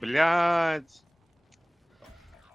Блядь.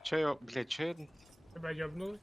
Че я, блядь, че я... Тебя йобнули?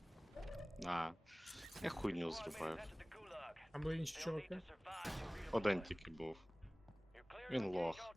А, я хуйню взрываю А були інші чуваки? Один тільки був, Він лох.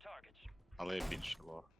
але я більше лох.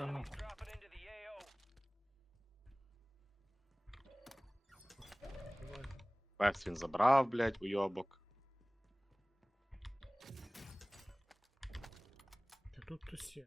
Ага. Enemies dropping into the AO. Давай. Перс він забрав, блядь, уйобок. Та тут хтось є.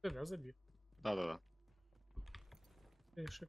Тебе забіг. Да-да-да. Ти ще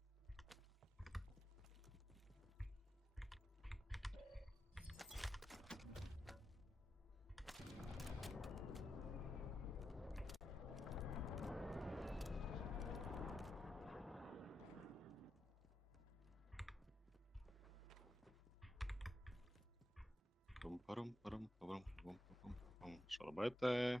кущ. Пум-парум-парум-парум-парум-парум. Що робити?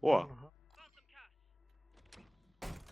О, Ага.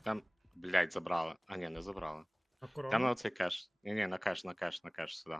там, блядь, забрали. А ні, не забрали. А Там корона? на цей кеш. Ні, ні, на кеш, на кеш, на кеш сюди.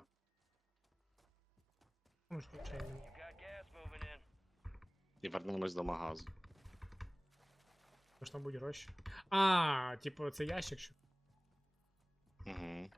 Ну, случайно. You got gas moving in. І вернемось до магазу. Може там будуть гроші. А, типу, це ящик, що. Угу.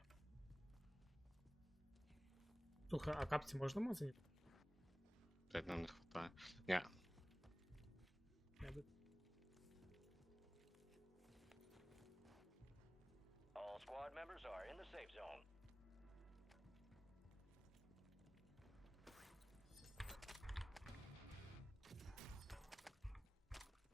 Слухай, а капці можна мазані? Блядь, нам не хватає. Ні, All squad members are in the safe zone.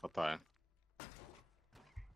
хватає.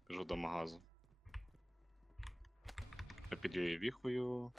Біжу до магазу. Я під її віхою.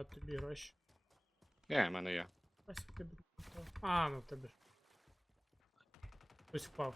А тобі гроші. Ні, в мене є. Ось тебе. впав. А, ну в тебе. ж. Хтось впав.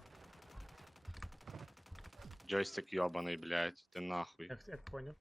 Джойстик йобаний, блядь, ти нахуй. Як, як поняв.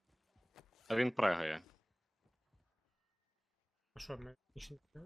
А він пригає. А що, ми нічого не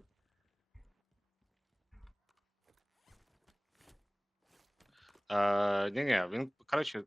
Е, ні, ні, він, коротше,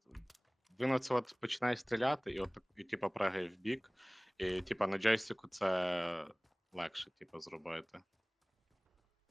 він оце от починає стріляти і от і, типа пригає в бік. І типа на джойстику це легше, типа, зробити.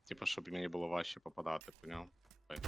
Типа, щоб мені було важче попадати по ньому. Ой,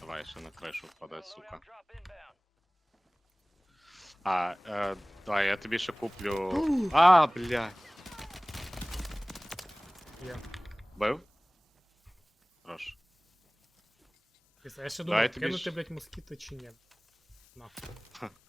давай ще на кришу впаде, сука. А, е, давай, я тобі ще куплю. А, блядь. є. Бив? Хорош. Я ще Давай думав, тобі кинути, ж- блядь, москіто чи ні. Нахуй.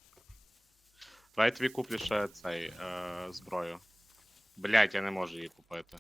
Давай я тобі куплю ще цей е, зброю. Блять, я не можу її купити.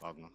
Ладно.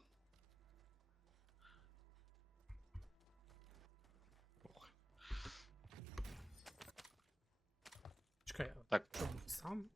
Чекай, а Так, що сам?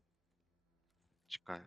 чекай.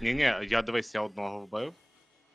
Ні, ні, я дивись, я одного вбив,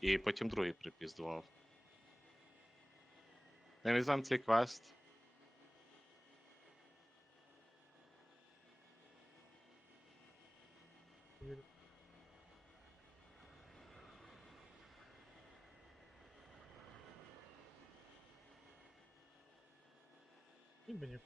і потім другий припіздував. Не візьмем цей квест. Ніби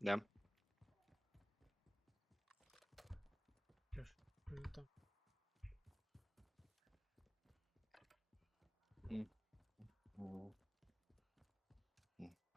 Не. Де ж? Ну, там.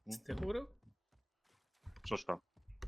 Це ти говорив? Що що?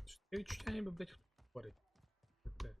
Що Ти відчуття ніби, блядь, хто говорить. Це ти.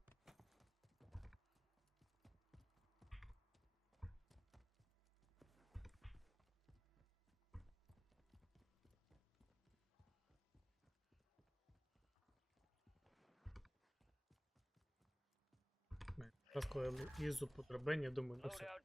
Я лізу по драбині, я думаю, ну все.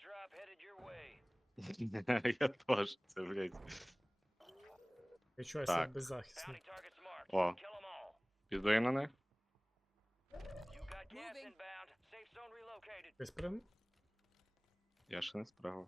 Я теж, це, блядь. Я чую себе Так. О. Піду на них? Ти спригнув? Я ще не спрагав.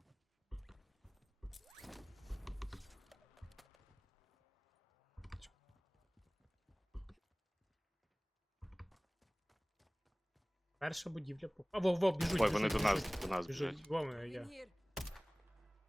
Перша будівля по. А, во, во, біжуть. Ой, вони біжуть, до нас, до нас біжать. Біжуть. Во, мене є.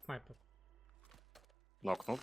Снайпер. Нокнув.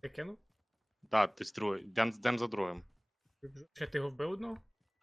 Ти кинув? Да, ти з другий. Йдем, йдем за другим. Чи ти його вбив одного?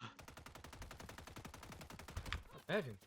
А де він?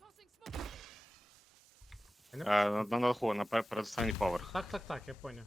Tossing smoke. Я не... Е, на, на даху, на передостанній поверх. Так, так, так, я поняв.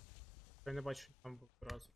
Я не бачу, що там був одразу.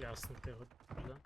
Ясно, ти його да?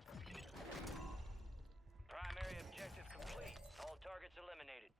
Primary objective complete. All targets eliminated.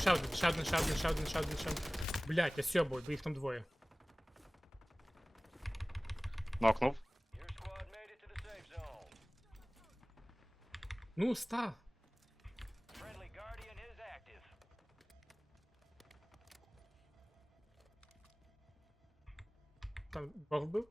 Ще один, ще один, ще один, ще один, ще один, ще один. Блять, я сьобую, бо їх там двоє. Нокнув. Ну, став! Friendly Guardian is active. Там двох вбив,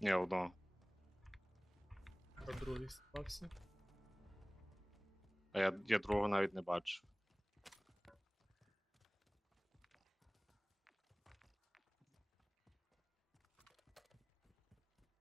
Ні, одного. а другий стався. А я, я другого навіть не бачу.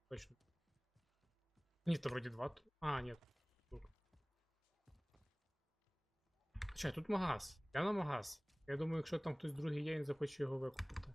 Точно. Ні, то вроді два. тут. А, ні. Чай, тут магаз. Я на магаз. Я думаю, якщо там хтось другий є, він захоче його викупити.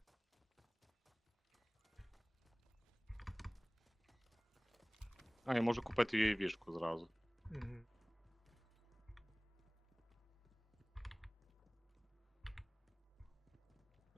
А, я можу купити її вішку зразу. Угу.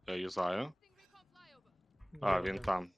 Я юзаю. А, він там.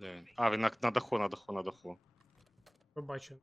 Де він? А, він на, на даху, на даху, на даху. Побачу.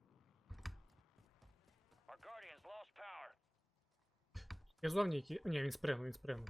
Я зовні який. Ні, він спригнув, він спригнув.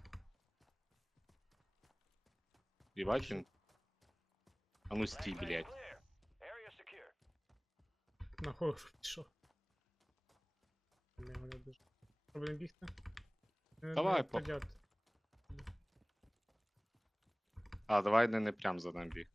Він. А ну стій, блядь. Нахуй пішов. Не, мене дуже. Що будемо бігти? Не- Давай, не по-. А, давай не, не прям за ним біг.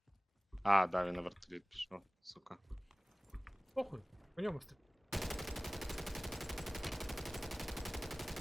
А, да, він на вертоліт пішов, сука. Похуй, по ньому стріляй.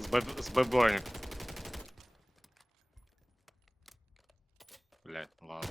З, беб... з. Блять, ладно.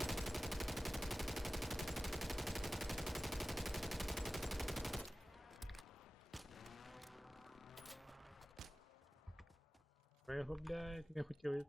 Ми його, блядь, не хотіли.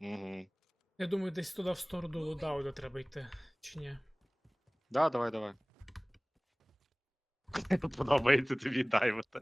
Угу. Я думаю, десь туди в сторону лодауда треба йти. Чи ні? Да, давай, давай. Подобається тобі дайвити.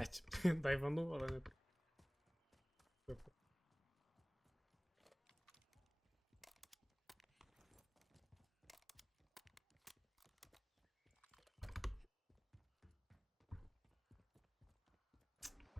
Блять, дайванув, але не.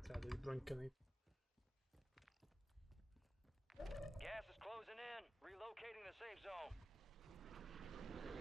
Треба десь броньки знайти. Gas is closing in. Relocating the safe zone.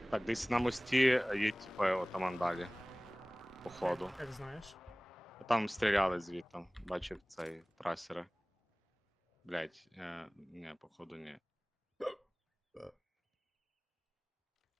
Так, десь на мості є, типу, отаман далі. Походу. Як знаєш. Там стріляли звідти, бачив цей трасера. Блять, е, ні, походу ні.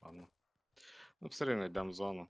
Ладно. Ну, все рівно йдемо в зону. У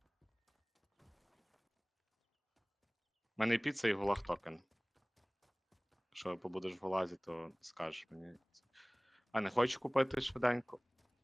мене і піца і гулаг токен. Якщо побудеш в гулазі, то скажеш мені. А, не хочеш купити швиденько?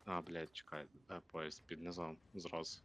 А, блядь, чекай, де поїзд під низом зрос.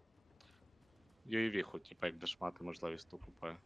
UAV хоч, типа, як будеш мати можливість, то купи.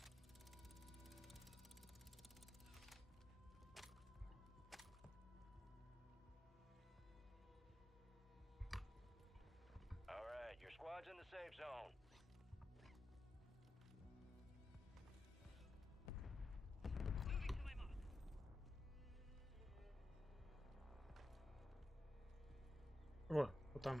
Вот там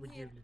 будівлі.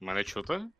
Мене чути?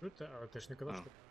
Чути, але ти ж не казав, що.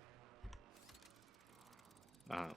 Ah.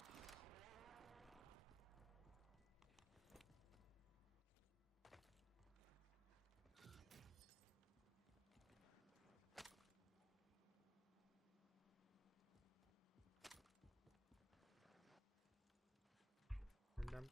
Them.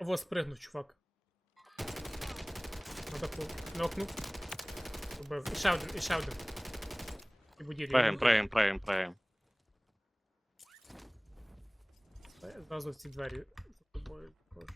Вот спрыгнул, чувак. Надо пол. Нокнул. Ще один, і ще один. І будівлі. Преєм, преєм, преєм, преєм. Зразу в ці двері за тобою. також.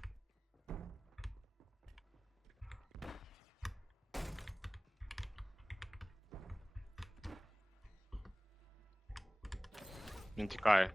Він тікає.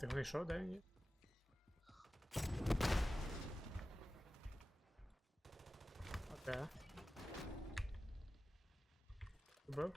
Ти його знайшов, де він є? А де? Убив?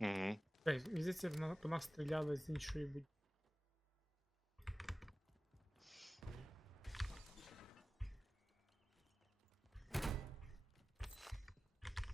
Угу. Мені здається, по нас стріляли з іншої будівлі.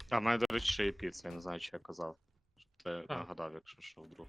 А в мене, до речі, ще є піца, я не знаю, чи я казав. Щоб ти нагадав, якщо що вдруг.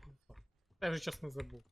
Я вже чесно забув.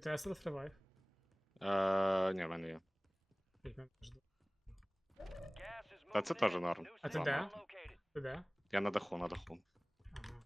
Тебе селф ревайв. Е, ні, в мене є. Та це теж норм. А safe де? Ти де? Я на даху, на даху. Ага.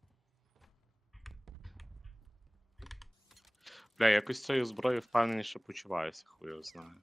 Бля, якось цією зброєю впевненіше почуваюся, хуй знаю.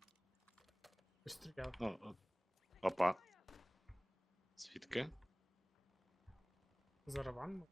Стріляв. Ну, о- опа. Звідки? Зараван?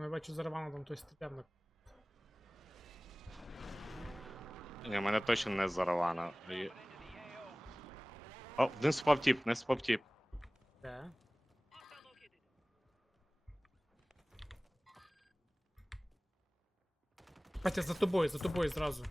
Ну, я бачу заравана там хтось стріляв на Ні, мене точно не з Заравана. І- О, не спав тіп, не спав тіп. де. Катя, за тобою, за тобою зразу.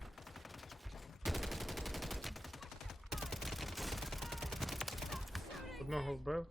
Одного вбив.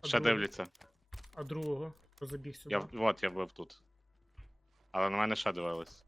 А Ще другого- дивляться. А другого, хто забіг сюди. Я, в- от, я був тут. Але на мене ще дивились.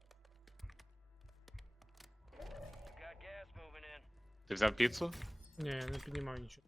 You got gas moving in. Ти взяв піцу? Ні, я не піднімав нічого.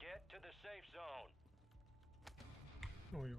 Get to the safe zone. Ой,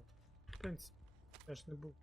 в принципі, я ж не був.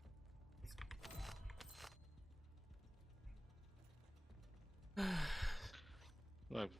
Давай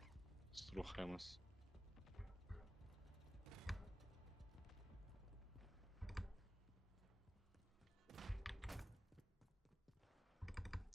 струхаємось.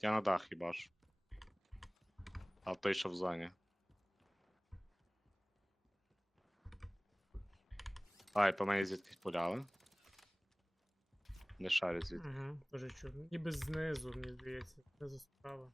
Я на дах їбаш. А той що в зоні. Ай, по мені звідкись пуляли. Не шарю звідки. Угу, дуже чудно. Ніби знизу, мені здається, знизу справа.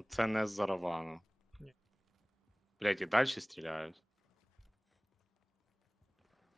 Ну, Це не з Заравану. Ні. Блять, і далі стріляють.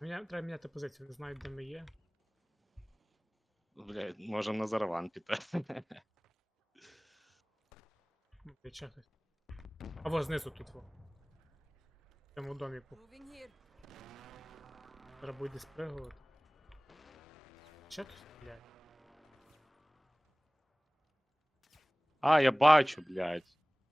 Мені треба міняти позицію, не знаю, де ми є. Блять, можемо на Зараван піти. А во знизу тут во. В цьому домі по- Moving here. треба буде спригувати. Ще тут стріляє? А, я бачу, блядь.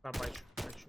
Та бачу, бачу.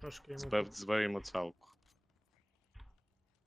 Трошки йому Збив, збив йому целку.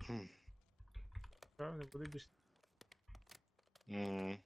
Хм. не буде більше. М,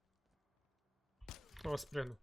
О, спригнув.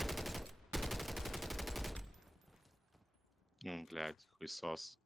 м, Блядь, хуйсос.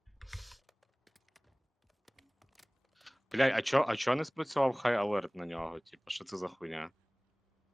Блядь, а чо, а чо не спрацював хай алерт на нього? Типа, що це за хуйня?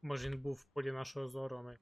Може він був в полі нашого зору, а ми.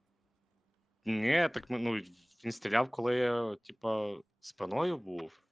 Ні, так ми- ну, він стріляв, коли я, типа, спиною був.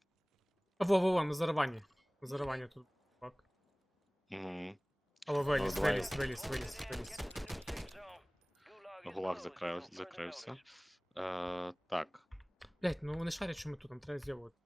А во, во, во, на зараванні. На зараванні тут. Фак. Угу. А во, виліз, давай. виліз, виліз, виліз, виліз. Гулаг закрив, закрився. Е, так. Блять, ну вони шарять, що ми тут, нам треба з'явити.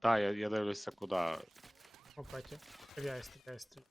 Та, я, я дивлюся, куди. Опаті. Стріляє, стріляє, стріляє.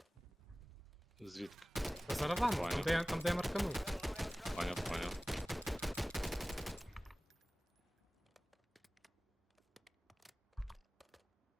Звідки? Та зараз вам, там де, я- там де я марканув. Поняв, поняв.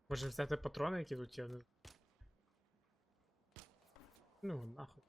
Може взяти патрони, які тут є. Ну, нахуй.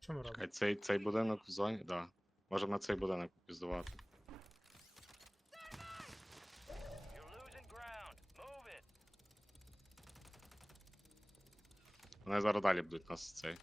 Що ми робимо? Чекай, цей, цей будинок в зоні? Да. Можемо на цей будинок піздувати. Вони зараз далі будуть нас цей.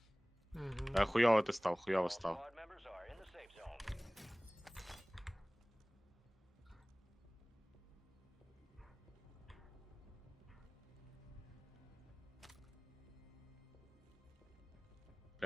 Угу. Хуйово ти став, хуйово став.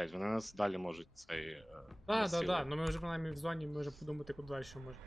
5, вони нас далі можуть цей. Так, так, так, ну ми вже принаймні в зоні, ми вже подумати, куди далі може.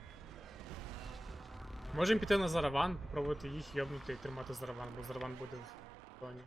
Можемо піти на зараван, попробувати їх йобнути і тримати зараван, бо зараван буде в зоні.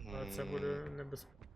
Mm. Це буде небезпечно.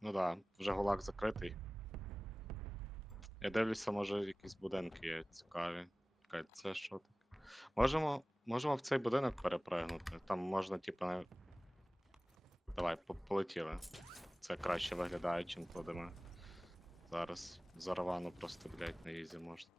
Ну так, да, вже голак закритий. Я дивлюся, може якісь будинки є цікаві. Це що таке? Можемо можемо в цей будинок перепригнути. Там можна, типу, Давай, полетіли. Це краще виглядає, чим кладемо. Зараз заравану просто, блядь, на їзі можна.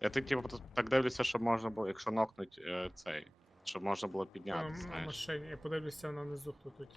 Я так, типу, так дивлюся, щоб можна було, якщо нокнуть е, цей, щоб можна було підняти, на знаєш. Я подивлюся на низу, хто тут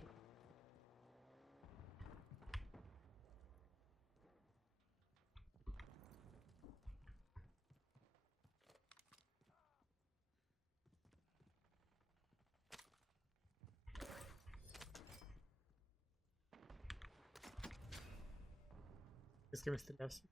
є. Ти з ким стрілявся?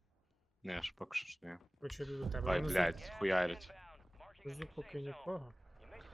Ні, ж поки що ж ні. Хочу до тебе. Ай, Внизу- блядь, хуярить. Внизу поки нікого.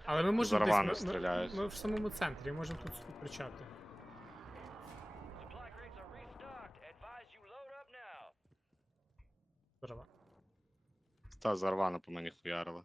Але ми можемо Зарвано десь, ми, ми, стріляють. ми в самому центрі, можемо тут собі кричати. Supply crates are restocked. Advise you load up now. Зарва. Та зарвано по мені хуярили.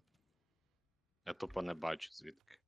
Я тупо не бачу звідки.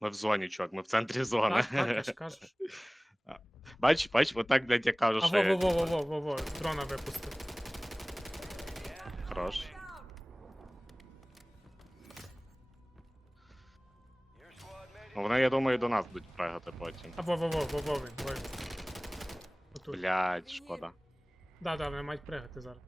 Ми в зоні, чувак, ми в центрі зони. Так, так, я ж кажу. Бач, бач, отак, блядь, я кажу, що во, во, я... во, во, во, во, во, дрона випустив. Хорош. Ну, вони, я думаю, до нас будуть пригати потім. А во, во, во, во, во, він, во він. Отут. Блядь, шкода. Да, да, вони мають пригати зараз.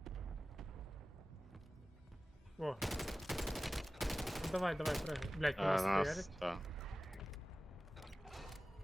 О. Ну, давай, давай, пригай. Блять, Е, вони нас, та.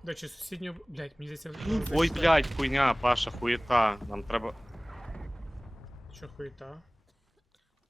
До речі, сусідню. Блять, мені здається. Ой, блядь, хуйня, Паша, хуєта. Нам треба Що хуєта?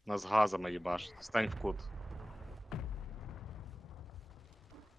нас газами їбаш. Стань в кут.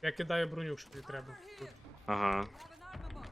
Я кидаю броню, що тобі треба. Тут. Ага. Have an armor.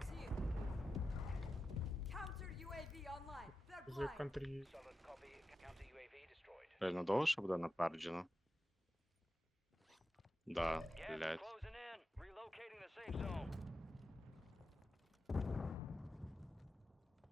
Counter UAV online. They're З blind. контрі. Блядь, надовго ще буде наперджено? Да, блядь. closing in. Relocating the safe zone.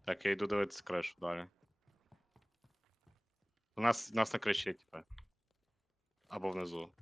Так, я йду дивитися кришу далі. У нас, у нас на криші, типа. Або внизу.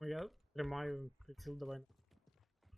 Ну я тримаю приціл, давай.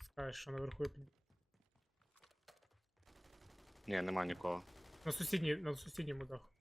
Скажеш, що наверху я під... Ні, нема нікого. На сусідній, на сусідньому даху.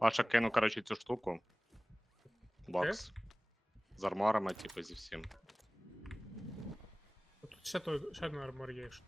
Паша кинув, коротше, цю штуку. Бокс. З арморами, типу, зі всім. Тут ще той, ще один армор є, якщо.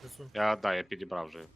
Внизу. Я, да, я підібрав вже.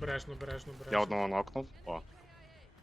Бережно, бережно, бережно. Я одного нокнув. О.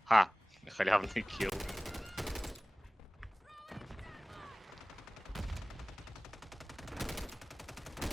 Ха! Халявний кіл.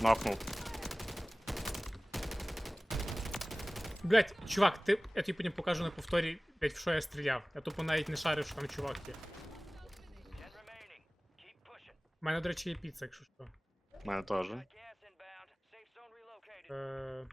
Нокнув. Блять, чувак, ти. Я тобі потім покажу на повторі, блять, в що я стріляв. Я тупо навіть не шарив, що там чувак є. У мене, до речі, є піца, якщо що. У мене теж. Е...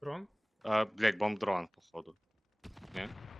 Дрон? А, блять, бомб-дрон, походу.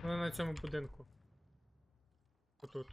Ну, на цьому будинку. Отут.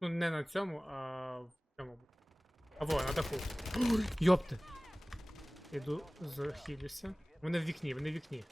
Ну, не на цьому, а в цьому. А во, на даху. Ой, Йопти. Іду захилюся. Вони в вікні, вони в вікні.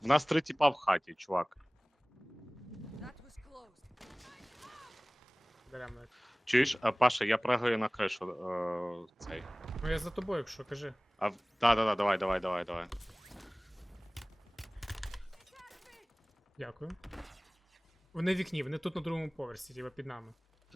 В нас три тіпа в хаті, чувак. Беремо. Чуєш, а, Паша, я пригаю на кришу. Е, цей. Ну я за тобою, якщо кажи. А, в- да, да, да, давай, давай, давай, давай. Дякую. Вони в вікні, вони тут на другому поверсі, типа під нами.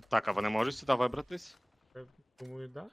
Так, а вони можуть сюди вибратись? Я думаю, да.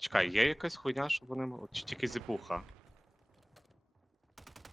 Чекай, є якась хуйня, щоб вони мо- Чи тільки зіпуха?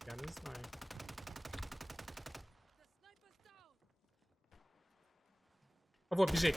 Я не знаю. The. А во, біжить.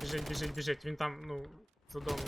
Біжить, біжить, біжить. Він там, ну, за домом.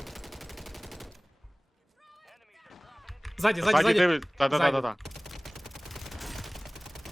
Ззаді, ззаді, Ззаді да,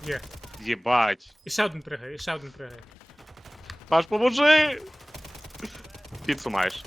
Є. Єбать. І ще один пригає, і ще один пригає. Паш, поможи! Піцу маєш.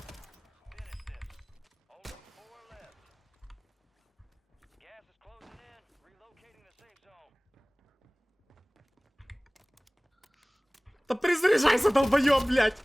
перезаряджайся, долбойоб, блядь!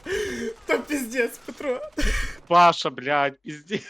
Та піздець, Петро. Паша, блядь, пиздец.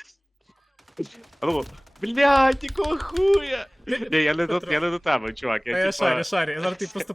А ну, блядь, якого хуя? Ні, я не до, Петро. я не до тебе, чувак. А Я, я типа... шарю, шарю. Я зараз тобі просто